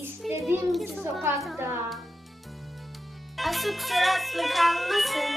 İstediğim sokakta. Asık suratlı kalmasın.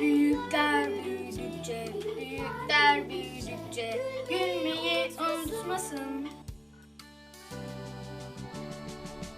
Büyükler büyüdükçe, büyükler büyüdükçe Gülmeyi unutmasın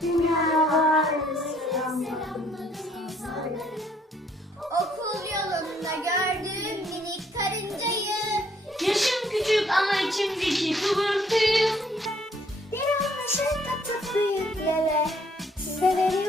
Dünya Okul yolunda gördüğüm minik karıncayı Yaşım küçük ama içimdeki kıvırtıyım. Bir anlaşık atıp büyüklere size veriyorum.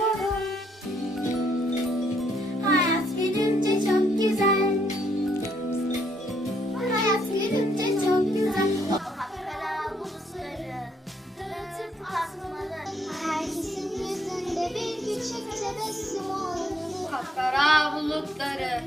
Kapkara bulutları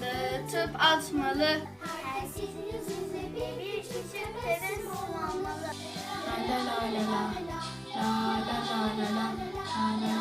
dağıtıp atmalı. Herkesin yüzünde bir küçük tebessüm olmalı. La la. La la la la la. La la la la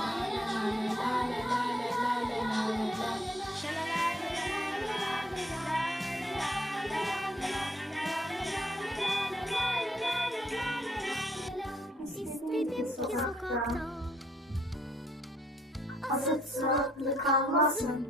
suratlı kalmasın.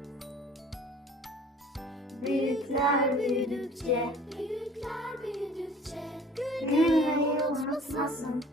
Büyükler büyüdükçe Büyükler büyüdükçe Gülmeyi unutmasın.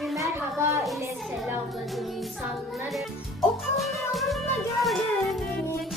Bir merhaba ile selamladım insanları Okul yolunda gördüm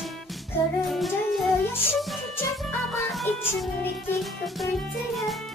karıncayı küçük ama içimdeki kıpırtıyı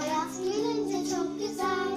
Hayat gülünce çok güzel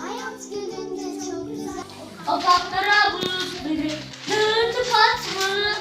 Hayat gülünce çok güzel O kapkara bulutları dağıtıp atmalı.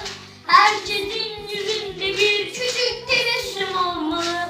Herkesin yüzünde bir küçük tebessüm olmalı.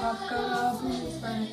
Kapkara bulutları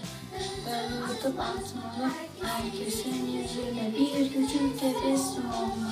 dağıtıp atmalı. Herkesin yüzünde bir küçük tebessüm olmalı.